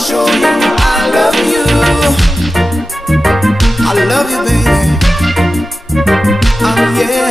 show you I love you. I love you, baby. Oh yeah.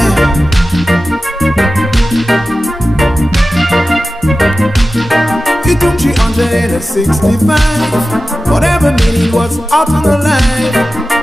You took 365. Whatever meaning was out in the life.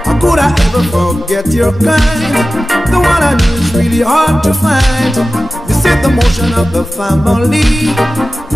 How could I ever forget your kind? The one I knew is really hard to find. You set the motion of the family.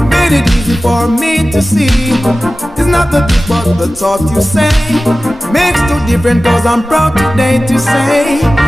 Made it easy for me to see. It's not the gift but the thought you say. Makes no difference cause I'm proud today to say